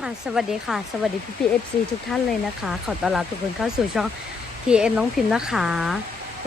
ค่ะสวัสดีค่ะ สวัสดีพี่พีเอฟซีทุกท่านเลยนะคะ ขอต้อนรับทุกคนเข้าสู่ช่อง PM น้องพิมพ์นะคะ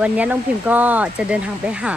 วันนี้น้องพิมพ์ก็จะเดินทางไปหา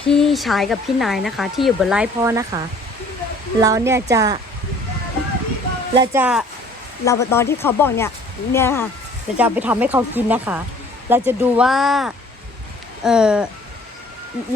พี่ชายกับพี่นายนะคะ ที่อยู่บนไร่พ่อนะคะ เราเนี่ยจะเราจะเราตอนที่เขาบอกเนี่ยเนี่ยค่ะเราจะไปทำให้เขากินนะคะ เราจะดูว่าเออ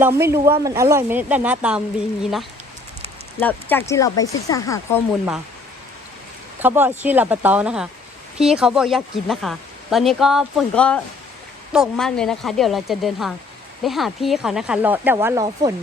เราไม่รู้ว่ามันอร่อยไหมแต่หน้าตามนเป็นอย่างนี้นะเราจากที่เราไปศึกษาหาข้อมูลมา เขาบอกชื่อลาปะตอนะคะ พี่เขาบอกอยากกินนะคะ ตอนนี้ก็ฝนก็ตกมากเลยนะคะ เดี๋ยวเราจะเดินทางไปหาพี่เขานะคะรอแต่ว่ารอฝน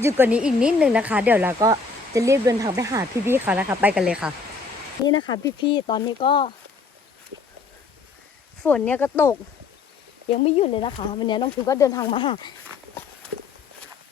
หยุดกว่านี้อีกนิดนึงนะคะ เดี๋ยวเราก็จะรีบเดินทางไปหาพี่ๆเขานะคะ ไปกันเลยค่ะ นี่นะคะ พี่ๆตอนนี้ก็ ฝนเนี่ยก็ตก ยังไม่หยุดเลยนะคะวันนี้น้องพิมก็เดินทางมาหา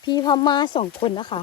พี่พม่าสองคนนะคะ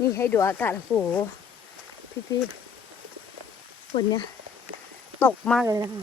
นี่ให้ดูอากาศโอ้โหพี่ๆ ฝนเนี่ย ตกมากเลยนะคะ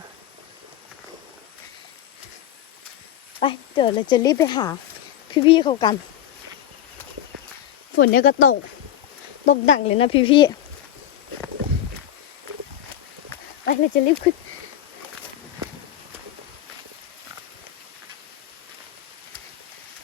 ไปเดี๋ยวเราจะรีบไปหา พี่ๆเขากัน ฝนเนี่ยก็ตก ตกดักเลยนะพี่ๆไปเราจะรีบขึ้น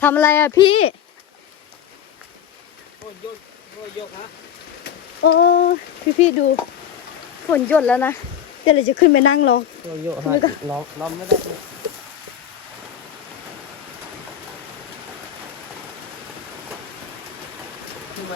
ทำอะไรอะพี่โอ้ยกโอ้ยกฮะโอ้พี่ๆดู ฝนหยดแล้วนะ เดี๋ยวเราจะขึ้นไปนั่งรอโอ้ยกไม่ฮะก็ล้อมล้อมไม่ได้เลย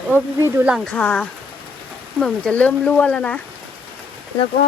โอ้พี่พี่ๆดูหลังคา เหมือนมันจะเริ่มรั่วแล้วนะ แล้วก็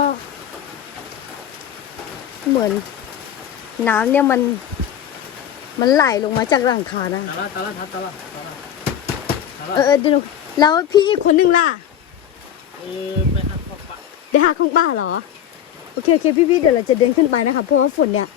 เหมือนน้ำเนี่ยมัน มันไหลลงมาจากหลังคานะตาละตาละตาละตาละตาละเออเออเดี๋ยวหนูแล้วพี่อีกคนหนึ่งล่ะ เออ ไปหักข้าวปะได้หาของป้าเหรอ โอเคโอเคพี่พี่ๆเดี๋ยวเราจะเดินขึ้นไปนะคะ เพราะว่าฝนเนี่ย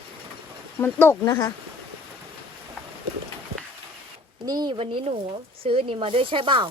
มันตกนะคะ นี่วันนี้หนูซื้ออนนี่มาด้วยใช่เปล่า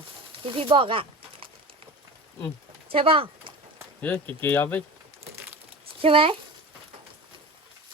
ที่พี่บอกอะ่ะอืม ใช่เปล่าเฮ้ยเกี่ยวไปใช่ไหม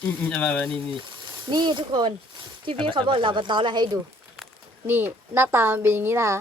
อืมอืมเอามานี่นี่นี่ทุกคนที่พี่เอาไปเขาบอกเอาไปเราปะตอแล้วให้ดู นี่หน้าตามันเป็นอย่างนี้นะ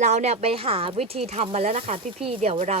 เราเนี่ยไปหาวิธีทำมาแล้วนะคะ พี่ๆเดี๋ยวเรา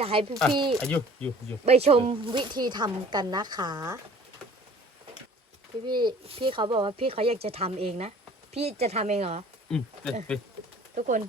จะให้อะพี่อายุอยู่อยู่ๆไปชมวิธีทำกันนะคะ พี่พี่ๆพี่เขาบอกว่าพี่เขาอยากจะทำเองนะ พี่จะทำเองเหรอ อืมไปไปทุกคน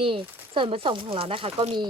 นี่ส่วนผสมของเรานะคะ ก็มี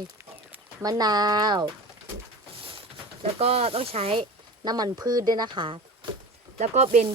มะนาว แล้วก็ต้องใช้น้ำมันพืชด้วยนะคะ แล้วก็เป็น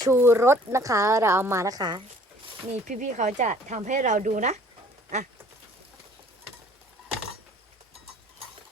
ชูรสนะคะ เราเอามานะคะ นี่พี่ๆเขาจะทำให้เราดูนะอะ อืมอืม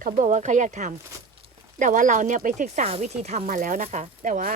เขาบอกว่าเขาอยากทำแต่ว่าเราเนี่ยไปศึกษาวิธีทำมาแล้วนะคะ แต่ว่า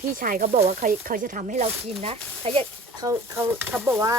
พี่ชายเขาบอกว่าเขาเขาจะทำให้เรากินนะเขาอยากเขาเขาเขาบอกว่า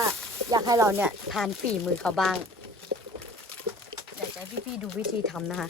อยากให้เราเนี่ยทานฝีมือเขาบ้างอยากจะให้พี่ๆดูวิธีทำนะคะ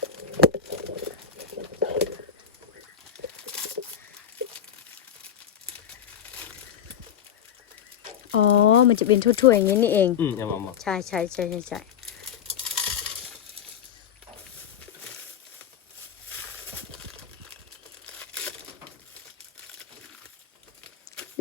อ๋อ มันจะเป็นทั่วๆอย่างนี้นี่เอง อืมเอามามาใช่ใช่ใช่ใช่ใช่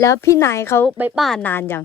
แล้วพี่นายเขาไปป่านานยัง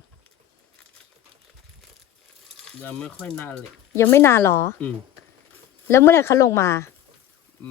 ยังไม่ค่อยนานเลย ยังไม่นานหรอ อืมแล้วเมื่อไหร่เขาลงมา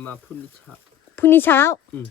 มาพุ่นี้เช้าพรุ่งนี้เช้า อืม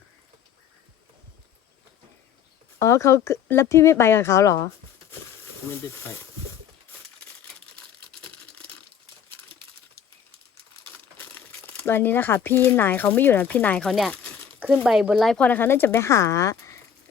อ๋อเขาแล้วพี่ไม่ไปกับเขาเหรอ ไม่ได้ไปตอนนี้นะคะ พี่นายเขาไม่อยู่นะพี่นายเขาเนี่ย ขึ้นไปบนไร่พ่อนะคะน่าจะไปหา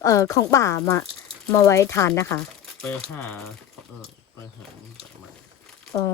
เอ่อของป่ามา มาไว้ทานนะคะ ไปหาเออไปหานี่ไปมาอ๋อ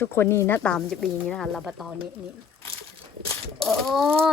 ทุกคนนี่หน้าตามนจะเป็นอย่างนี้นะคะลาบาตอนี้นี่อ๋อ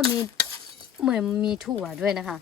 มีเหมือนมีถั่วด้วยนะคะ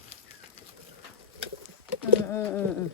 อืมอืมอืมอืม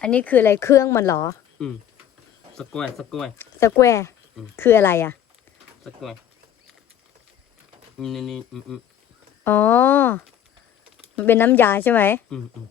อันนี้คืออะไรเครื่องมันเหรอ อืมสกอยสกอยสแควร์อืม คืออะไรอะสกอยนี่นี่นี่อืมอืม อ๋อ มันเป็นน้ำยาใช่ไหม อืมอืม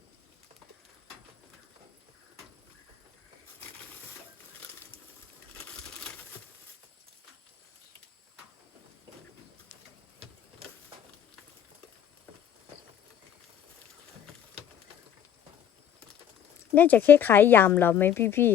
น่าจะคล้ายๆยำเหราไหมพี่พี่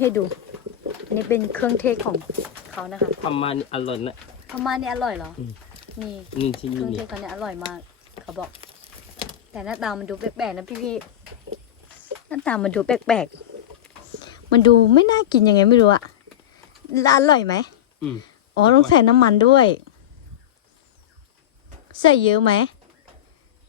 ให้ดู อันนี้เป็นเครื่องเทศของเขานะคะทำมานี่อร่อยนะ พม่านี่อร่อยเหรออืมนี่นี่ที่เคนี่รื่องนี่เทศเขาเนี่ยอร่อยมาก เขาบอก แต่หน้าตามันดูแปลกๆนะพี่พี่ๆหน้าตามันดูแปลกๆมันดูไม่น่ากินยังไงไม่รู้อะแล้วอร่อยไหม อืม อ๋อต้องใส่น้ำมันด้วย ใส่เยอะไหม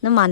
น้ำมัน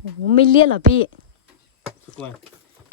โอ้โหไม่เลี่ยนเหรอพี่ สักวัน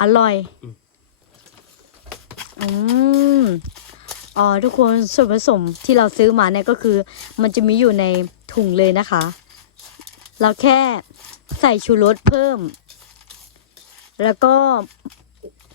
อร่อย อืม อืม อ๋อทุกคนส่วนผสมที่เราซื้อมาเนี่ยก็คือ มันจะมีอยู่ในถุงเลยนะคะ เราแค่ใส่ชูรสเพิ่ม แล้วก็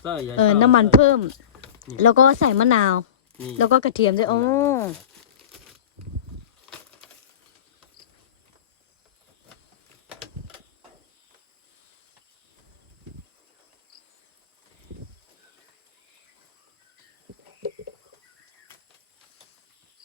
ก็อย่าเออชบน้ำมันเพิ่มนี่แล้วก็ใส่มะนาวนี่แล้วก็กระเทียมด้วยโอ้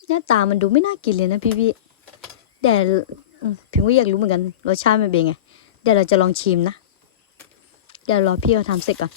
หน้าตามันดูไม่น่ากินเลยนะพี่พี่แต่อืมพิมก็อยากรู้เหมือนกันรสชาติมันเป็นไงเดี๋ยวเราจะลองชิมนะเดี๋ยวรอพี่เขาทำเสร็จก่อน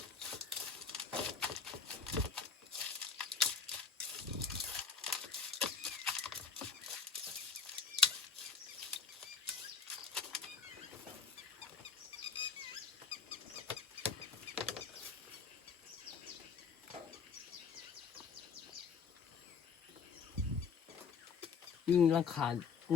ยิ่งรังขา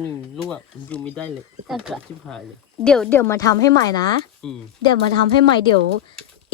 หนึ่งลวกมันอยู่ไม่ได้เลยรังขาชิบหายเลย เดี๋ยวเดี๋ยวมาทำให้ใหม่นะ อืมเดี๋ยวมาทำให้ใหม่เดี๋ยว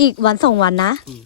อีกวันสองวันนะ อืม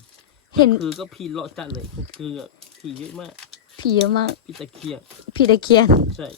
เห็นคือก็พีเลาะจัดเลยคือผีเยอะมากผีเยอะมากพี่ตะเคียนผีตะเคียน ใช่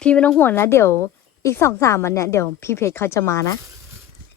พี่ไม่ต้องห่วงนะ เดี๋ยว อีกสองสามวันเนี่ยเดี๋ยวพี่เพชรเขาจะมานะ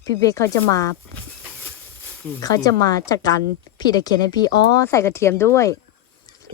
พี่เพชรเขาจะมา อืมเขาจะมาจัดการผีตะเคียนให้พี่อ๋อใส่กระเทียมด้วย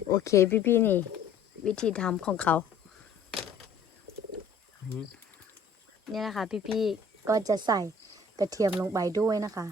โอเคพี่พี่ๆนี่ วิธีทำของเขาอืมเนี่ยนะคะพี่พี่ๆก็จะใส่กระเทียมลงไปด้วยนะคะ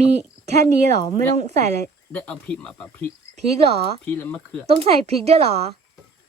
มีแค่นี้เหรอ ไม่ต้องใส่อะไร ได้เอาพริกมาปะพริกพริกเหรอ พริกแล้วมะเขือ ต้องใส่พริกด้วยเหรอ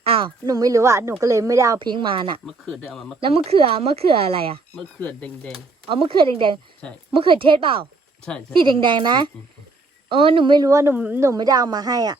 อ้าว หนูไม่รู้อะ หนูก็เลยไม่ได้เอาพริกมาน่ะ มะเขือได้เอามามะเขืแล้วมะเขือมะเขืออะไรอะ มะเขือแดงอ๋อมะเขือแดงๆใช่ ๆมะเขือเทศเปล่า ใช่ใช่สีแดงๆนะ อืมอืม เออหนูไม่รู้ว่าหนูหนูไม่ได้เอามาให้อะ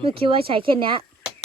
หนูคิดว่าใช้แค่เนี้ย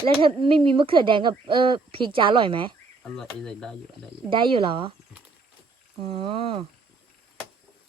แล้วถ้าไม่มีมะเขือแดงกับเออพริกจะอร่อยไหมอร่อยอะไรได้อยู่ได้อยู่ได้อยู่เหรออ๋อ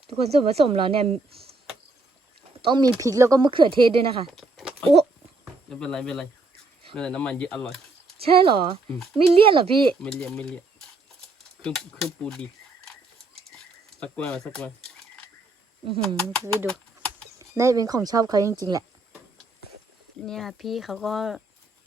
ทุกคนส่วนผสมเราเนี่ย ต้องมีพริกแล้วก็มะเขือเทศด้วยนะคะโอ้ไม่เป็นไรไม่เป็นไรไม่เป็นไรน้ำมันเยอะอร่อย ใช่เหรอ อืม ไม่เลี่ยนเหรอพี่ ไม่เลี่ยนไม่เลี่ยนเครื่องเครื่องปูดีสักแก้วสักแก้วอือหือพี่ดู น่าจะเป็นของชอบเขาจริงๆแหละ เนี่ยพี่เขาก็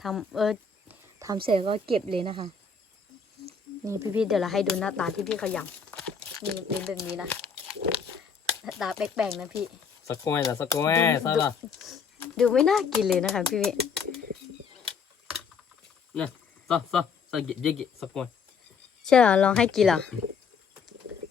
ทำเออทำเสร็จก็เก็บเลยนะคะ นี่พี่ๆเดี๋ยวเราให้ดูหน้าตาที่พี่เขายำนี่เป็นแบบนี้นะหน้าตาแปลกๆนะพี่สักแก้วละสักแก้วซะละดูไม่น่ากินเลยนะคะพี่พี่เนี่ยซะซะซะเยอะเยอะสักแก้วใช่เหรอลองให้กินเหรอ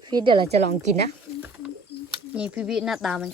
พี่เดี๋ยวเราจะลองกินนะนี่พี่พี่ๆหน้าตามัน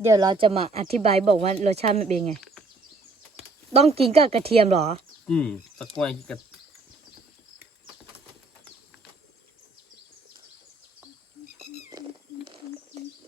เดี๋ยวเราจะมาอธิบายบอกว่ารสชาติมันเป็นไง ต้องกินกับกระเทียมเหรอ อืมสักแก้วกับ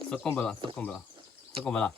สักแก้วเปล่าสักแก้วเปล่าสักแก้วเปล่า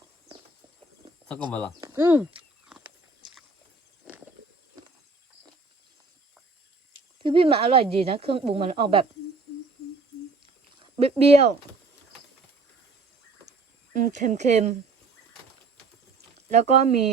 สักแก้วเปล่าอืมพี่พี่มันอร่อยดีนะ เครื่องปรุงมันออกแบบเปรี้ยวๆอืม เค็มๆ แล้วก็มี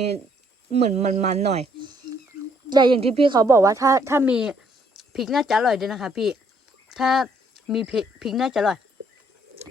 เหมือนมันๆหน่อย แต่อย่างที่พี่เขาบอกว่าถ้าถ้ามีพริกน่าจะอร่อยด้วยนะคะ พี่ ถ้ามีพริกพริกน่าจะอร่อย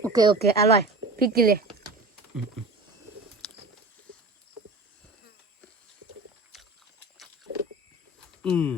โอเคโอเค อร่อย พี่กินเลย อืม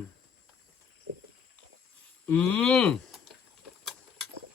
อืม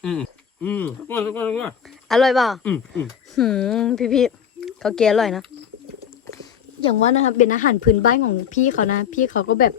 อืม อืมสักแก้วสั กแก้วสักแก้วอร่อยเปล่าอืมอืมหืมพี่พี่ๆเขาเกียอร่อยนะ อย่างว่านะคะเป็นอาหารพื้นบ้านของพี่เขานะ พี่เขาก็แบบ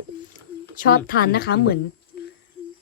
ชอบทานนะคะ เหมือน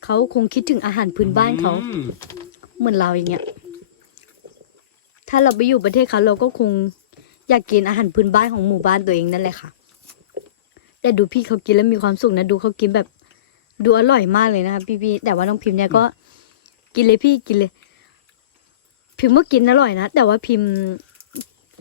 เขาคงคิดถึงอาหารพื้นบ้านเขา อืมเหมือนเราอย่างเงี้ย ถ้าเราไปอยู่ประเทศเขาเราก็คงอยากกินอาหารพื้นบ้านของหมู่บ้านตัวเองนั่นแหละค่ะ แต่ดูพี่เขากินแล้วมีความสุขนะ ดูเขากินแบบ ดูอร่อยมากเลยนะคะพี่พี่ๆแต่ว่าน้องพิมพ์เนี่ยก็ กินเลยพี่กินเลย พิมพ์เมื่อกินอร่อยนะ แต่ว่าพิมพ์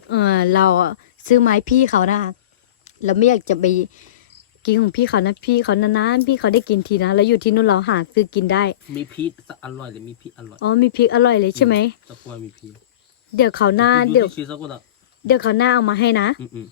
เออเราอะซื้อไม้พี่เขานะคะเราไม่อยากจะไปกินของพี่เขานะพี่เขานานๆพี่เขาได้กินทีนะแล้วอยู่ที่นู่นเราหาซื้อกินได้ มีพริกอร่อยเลยมีพริกอร่อยอ๋อมีพริกอร่อยเลยใช่ไหมสักวันมีพริกเดี๋ยวเขาวหน้าเดี๋ยวที่สักวันเดี๋ยวเขาวหน้าเอามาให้นะอืมอืม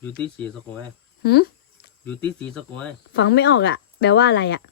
อยู่ที่สีสักวันหืมอยู่ที่สีสักวันฟังไม่ออกอะแปลว่าอะไรอะ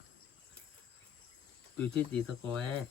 อยู่ที่สีสักวัน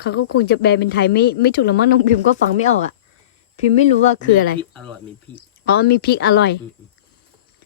เขาก็คงจะแปลเป็นไทยไม่ไม่ถูกแล้วมั้งน้องพิมพ์ก็ฟังไม่ออกอะพิมพ์ไม่รู้ว่าคืออะไร มีพริกอร่อยมีพริกอ๋อมีพริกอร่อย อืมอืม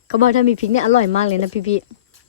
เขาบอกถ้ามีพริกเนี่ยอร่อยมากเลยนะพี่พี่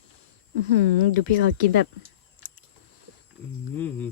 ๆอื้อหือดูพี่เขากินแบบ อืมอืม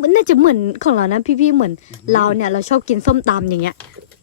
มันน่าจะเหมือนของเรานะพี่พี่ๆเหมือน เราเนี่ย เราชอบกินส้มตำอย่างเงี้ย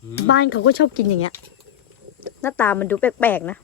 อืมบ้านเขาก็ชอบกินอย่างเงี้ย หน้าตามันดูแปลกๆนะ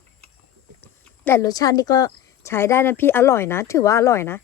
แต่รสชาตินี่ก็ใช้ได้นะพี่อร่อยนะ ถือว่าอร่อยนะ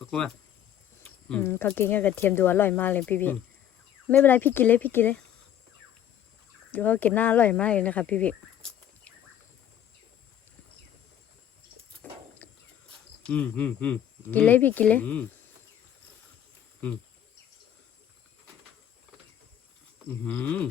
สักวันอือืมมเขากินกับกระเทียมดูอร่อยมากเลยพี่พี่อืมไม่เป็นไรพี่กินเลยพี่กินเลยดูเขากินหน้าอร่อยมากเลยนะคะพี่พี่อืมอืมอืมกินเลยพี่กินเลยอืมอืมอืม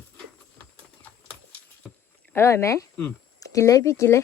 อร่อยไหมอืมกินเลยพี่กินเลย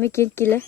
ไม่กินกินเลย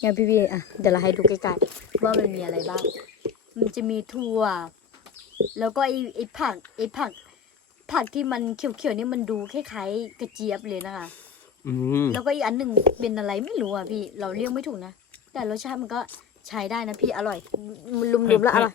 เนี่ยพี่พี่อะเดี๋ยวเราให้ดูใกล้ๆว่ามันมีอะไรบ้าง มันจะมีถั่ว แล้วก็ไอ้ไอ้ผักไอ้ผัก ผักที่มันเขียวๆนี่มันดูคล้ายๆกระเจี๊ยบเลยนะคะอืมแล้วก็อีกอันหนึ่งเป็นอะไรไม่รู้อะพี่ เราเรียกไม่ถูกนะ แต่รสชาติมันก็ใช้ได้นะพี่อร่อยลุมๆแล้วอร่อย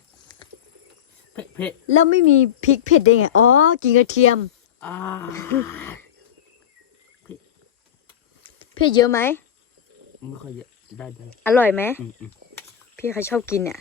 เผ็ดเผ็ดแล้วไม่มีพริกเผ็ดได้ไงอ๋อกินกระเทียมอ่าเผ็ดเยอะไหมไม่ค่อยเยอะ ได้ได้อร่อยไหมอืมอืมพี่เขาชอบกินเนี่ย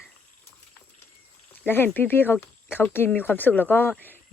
แล้วเห็นพี่ๆเขาเขากินมีความสุขแล้วก็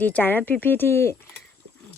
ดีใจนะพี่ๆที่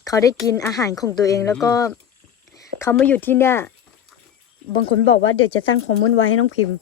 เขาได้กินอาหารของตัวเอง แล้วก็เขามาอยู่ที่เนี่ยบางคนบอกว่าเดี๋ยวจะสร้างความวุ่นวายให้น้องพิมพ์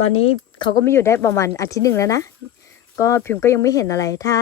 ตอนนี้เขาก็ไม่อยู่ได้ประมาณอาทิตย์หนึ่งแล้วนะก็พิมพ์ก็ยังไม่เห็นอะไร ถ้า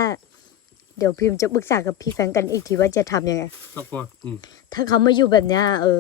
เดี๋ยวพิมพ์จะปรึกษากับพี่แฟรงก์กันอีกทีว่าจะทำยังไง สักวันอืมถ้าเขามาอยู่แบบเนี้ยเออ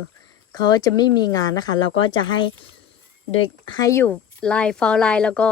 เขาจะไม่มีงานนะคะ เราก็จะให้ โดยให้อยู่ไล่เฝ้าไล่แล้วก็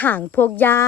ถางพวกหญ้า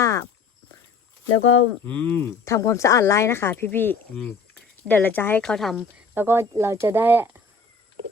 แล้วก็อืมทำความสะอาดไร่นะคะ พี่อืมๆเดี๋ยวเราจะให้เขาทำแล้วก็เราจะได้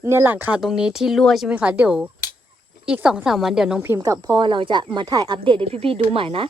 เนี่ยหลังคาตรงนี้ที่รั่วใช่ไหมคะเดี๋ยว อีกสองสามวันเดี๋ยวน้องพิมพ์กับพ่อเราจะมาถ่ายอัปเดตให้พี่ๆดูใหม่นะ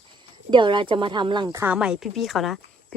เดี๋ยวเราจะมาทำหลังคาใหม่พี่ๆเขานะ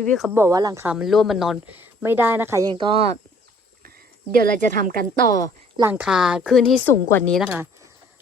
พี่ๆเขาบอกว่าหลังคามันรั่วมันนอน ไม่ได้นะคะ ยังก็ เดี๋ยวเราจะทำกันต่อหลังคาขึ้นที่สูงกว่านี้นะคะ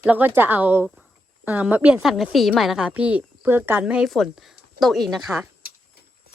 แล้วก็จะเอาเอ่อมาเปลี่ยนสังกะสีใหม่นะคะ พี่เพื่อกันไม่ให้ฝนตกอีกนะคะ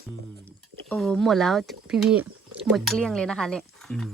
อืมโอ้หมดแล้วพี่พี่ๆหมดเกลี้ยงเลยนะคะ เนี่ยอืม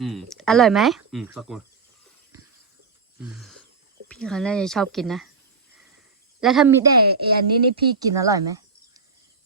อืมอร่อยไหมอืมสักวันอืมพี่เขาน่าจะชอบกินนะแล้วถ้ามีแต่ไออันนี้นี่พี่กินอร่อยไหม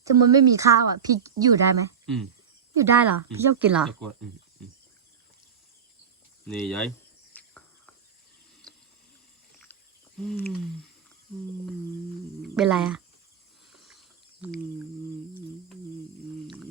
สมมติไม่มีข้าวอะ พี่อยู่ได้ไหมอืม อยู่ได้เหรอพี่ชอบกินเหรอ สักวันอืมอืมนี่ยายอืมอืม เป็นไรอะอืม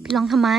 พี่ร้องทำไม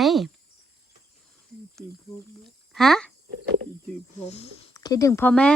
คิดถึงพ่อแม่ฮะคิดถึงพ่อแม่คิดถึงพ่อแม่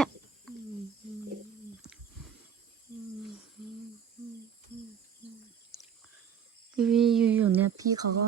พี่พี่อยู่ๆเนี่ยพี่เขาก็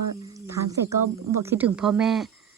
ทานเสร็จก็บอกคิดถึงพ่อแม่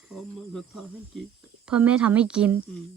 พ่อแม่ก็ทำให้กิน พ่อแม่ทำให้กิน อืม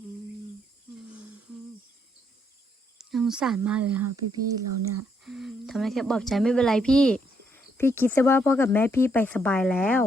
อืมอืม น่าสงสารมากเลยค่ะพี่ๆเราเนี่ยทำให้แค่ปลอบใจไม่เป็นไรพี่ พี่คิดซะว่าพ่อกับแม่พี่ไปสบายแล้ว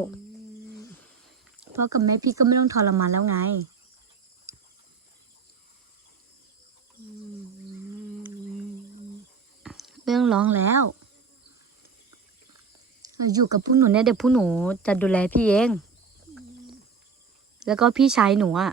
พ่อกับแม่พี่ก็ไม่ต้องทรมานแล้วไงไม่ต้องร้องแล้ว อยู่กับผู้หนูเนี่ยเดี๋ยวผู้หนูจะดูแลพี่เอง แล้วก็พี่ชายหนูอะ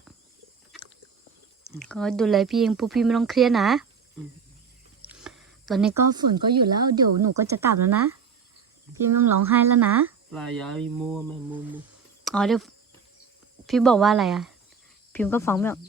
ก็ดูแลพี่เองพวกพี่ไม่ต้องเครียดนะ ตอนนี้ก็ฝนก็อยู่แล้ว เดี๋ยวหนูก็จะกลับแล้วนะ พี่ไม่ต้องร้องไห้แล้วนะปลายายมัวแม่มัวมัวอ๋อเดี๋ยวพี่บอกว่าอะไรอะ พิมพ์ก็ฟังไม่ออก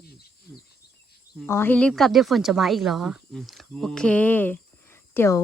อ๋อให้รีบกลับเดี๋ยวฝนจะมาอีกเหรออืมมัวโอเค เดี๋ยว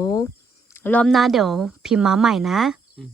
รอบหน้าเดี๋ยวพิมพ์มาใหม่นะ อืม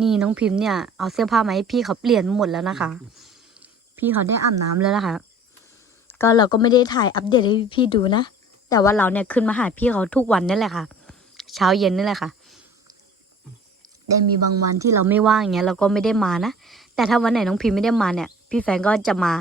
นี่น้องพิมพ์เนี่ยเอาเสื้อผ้ามาให้พี่เขาเปลี่ยนหมดแล้วนะคะพพี่เขาได้อาบน้ำแล้วนะคะ ก็เราก็ไม่ได้ถ่ายอัปเดตให้พี่ๆดูนะ แต่ว่าเราเนี่ยขึ้นมาหาพี่เขาทุกวันนี่แหละค่ะ เช้าเย็นนี่แหละค่ะ ได้มีบางวันที่เราไม่ว่างอย่างเงี้ยเราก็ไม่ได้มานะ แต่ถ้าวันไหนน้องพิมไม่ได้มาเนี่ย พี่แฟงก็จะมา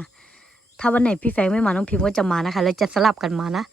ถ้าวันไหนพี่แฟงไม่มาน้องพิมก็จะมานะคะแล้วจะสลับกันมานะ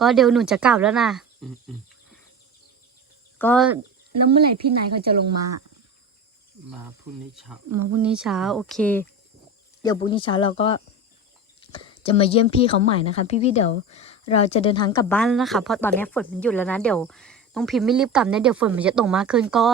ก็เดี๋ยวหนูจะกลับแล้วนะอืมอืมก็แล้วเมื่อไหร่พี่นายเขาจะลงมา มาพรุ่งนี้เช้า มาพรุ่งนี้เช้า โอเค เดี๋ยวพรุ่งนี้เช้าเราก็ จะมาเยี่ยมพี่เขาใหม่นะคะ พี่ๆเดี๋ยว เราจะเดินทางกลับบ้านแล้วนะคะ เพราะตอนนี้ฝนมันหยุดแล้วนะ เดี๋ยวน้องพิมพ์ไม่รีบกลับนะ เดี๋ยวฝนมันจะตกมากขึ้นก็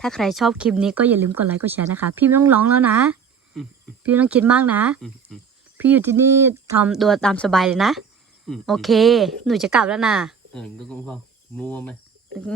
ถ้าใครชอบคลิปนี้ก็อย่าลืมกดไลค์กดแชร์นะคะ พี่ไม่ต้องร้องแล้วนะอืมพี่ไม่ต้องคิดมากนะอืมอืมพี่อยู่ที่นี่ทำตัวตามสบายเลยนะอืมโอเค หนูจะกลับแล้วนะเออดูกงฟังมัวไหม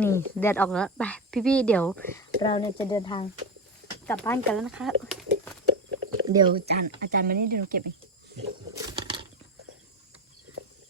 นี่แดดออกแล้วไปพี่ๆเดี๋ยว เราเนี่ยจะเดินทางกลับบ้านกันแล้วนะคะ เดี๋ยวอาจารย์อาจารย์มานี่เดี๋ยวหนูเก็บเอง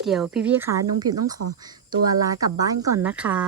เดี๋ยวพี่ๆคะน้องพิมต้องขอตัวลากลับบ้านก่อนนะคะ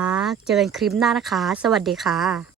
เจอกันคลิปหน้านะคะ สวัสดีค่ะ